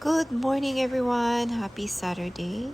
Good morning everyone! Happy Saturday!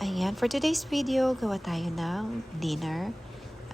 Ayan, for today's video, gawa tayo ng dinner.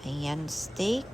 Ayan, steak.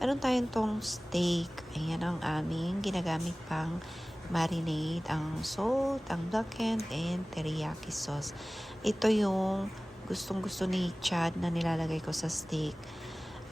Meron tayong tong steak. Ayan ang aming ginagamit pang marinade. Ang salt, ang blackened, and teriyaki sauce. Ito yung gustong gusto ni Chad na nilalagay ko sa steak.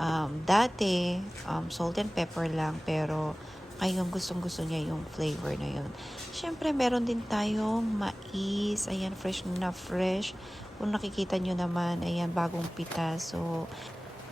Um, dati, um, salt and pepper lang, pero ngayon gustong gusto niya yung flavor na yun. Siyempre, meron din tayong mais. Ayan, fresh na fresh. Kung nakikita nyo naman, ayan, bagong pita. So,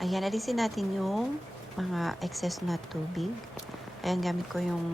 ayan, alisin natin yung mga excess na tubig. Ayan, gamit ko yung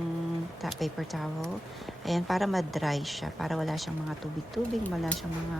paper towel. Ayan, para ma-dry siya. Para wala siyang mga tubig-tubig, wala siyang mga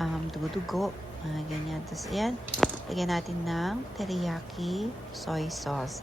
um, dugo-dugo. Ah, ganyan. Tapos, ayan, lagyan natin ng teriyaki soy sauce.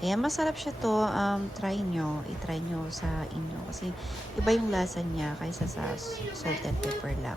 Ayan, masarap siya to. Um, try nyo. I-try nyo sa inyo. Kasi iba yung lasa niya kaysa sa salt and pepper lang.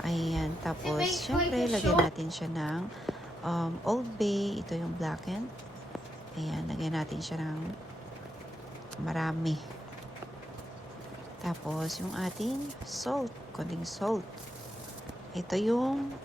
Ayan. Tapos, syempre, lagyan natin siya ng um, Old Bay. Ito yung blackened. Ayan, lagyan natin siya ng marami. Tapos, yung ating salt. Konting salt. Ito yung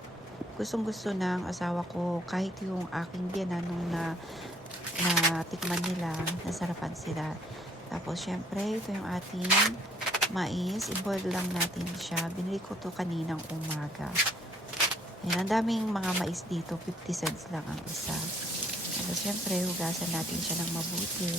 gustong gusto ng asawa ko kahit yung aking biyanan nung na na tikman nila, nasarapan sila. Tapos, syempre, ito yung ating mais. I-boil lang natin siya. Binili ko to kaninang umaga. Ayan, ang daming mga mais dito. 50 cents lang ang isa. Tapos, syempre, hugasan natin siya ng mabuti.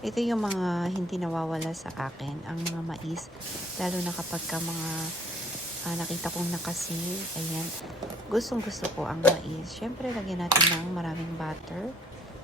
Ito yung mga hindi nawawala sa akin, ang mga mais. Lalo na kapag ka mga ah, nakita kong nakasil. Ayan. Gustong gusto ko ang mais. Siyempre, lagyan natin ng maraming butter.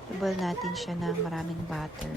I-boil natin siya ng maraming butter.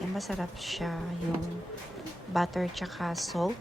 Ayan, masarap siya. Yung butter tsaka salt.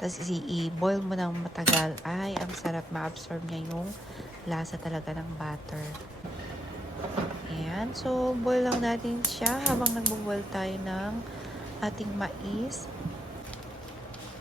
Tapos i-boil mo ng matagal. Ay, ang sarap. Ma-absorb niya yung lasa talaga ng butter. Ayan. So, boil lang natin siya habang nagbo-boil tayo ng ating mais.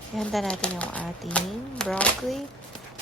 Ihanda natin yung ating broccoli.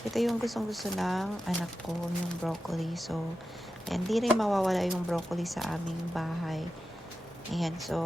Ito yung gustong gusto ng anak ko, yung broccoli. So, hindi rin mawawala yung broccoli sa aming bahay. Ayan, so,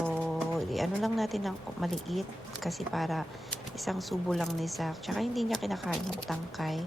ano lang natin ng maliit kasi para isang subo lang ni Zach. Tsaka hindi niya kinakain yung tangkay.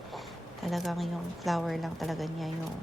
Talagang yung flour lang talaga niya yung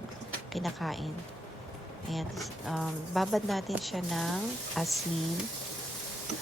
kinakain. Ayan, um, babad natin siya ng asin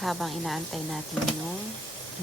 habang inaantay natin yung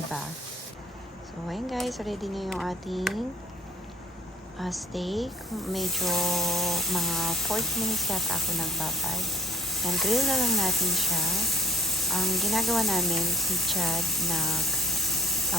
iba. So, ayan guys, ready na yung ating uh, steak. Medyo mga 40 minutes yata ako nagbabad. And grill na lang natin siya. Ang ginagawa namin, si Chad, nag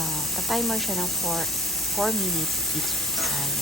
uh, timer siya ng 4, 4 minutes each side.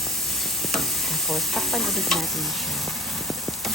Tapos, takpan ulit natin siya.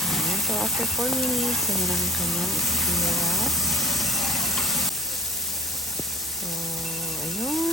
Ayan. So, after 4 minutes, yan ang kanyang itsura. So, ayun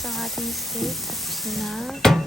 guys, ang ating steak. Tapos na.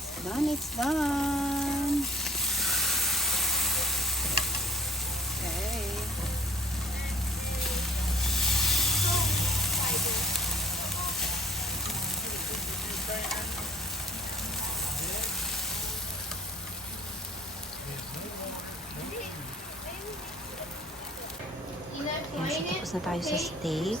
Tapos na tayo sa steak.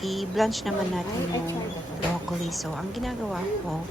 I-blanch naman natin yung broccoli. So, ang ginagawa ko,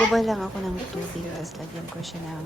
Bubay lang ako ng tubig, tapos lagyan ko siya ng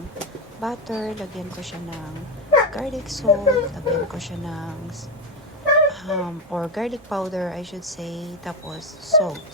butter, lagyan ko siya ng garlic salt, lagyan ko siya ng um, or garlic powder, I should say, tapos salt.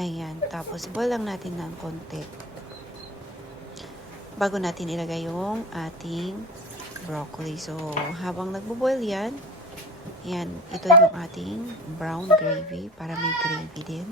Ayan, tapos boil lang natin ng konti. Bago natin ilagay yung ating broccoli. So, habang nagbo-boil yan, yan, ito yung ating brown gravy para may gravy din.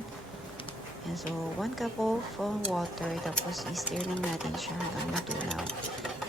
Yan, so, 1 cup of uh, water, tapos i-stir lang natin siya hanggang matunaw.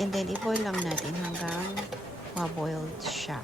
And then, i-boil lang natin hanggang ma-boiled siya.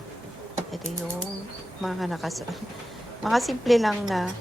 Ito yung mga nakas mga simple lang na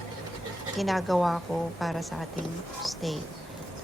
ginagawa ko para sa ating steak.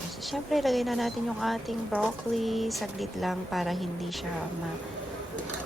So, syempre, lagay na natin yung ating broccoli. Saglit lang para hindi siya ma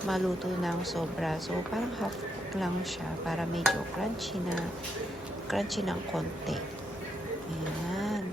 maluto ng sobra. So, parang half cook lang siya para medyo crunchy na crunchy ng konti. Ayan.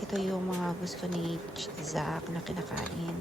Ito yung mga gusto ni Ch- Zach na kinakain.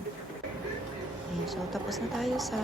Ayan. So, tapos na tayo sa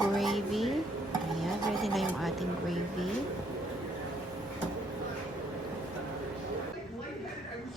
gravy. Ayan. Ready na yung ating gravy.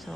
So,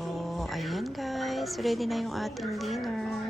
ayan guys. Ready na yung ating dinner.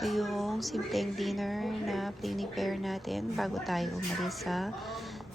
Ito yung simpleng dinner na prepare natin bago tayo umalis sa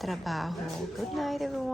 trabaho. Good night everyone!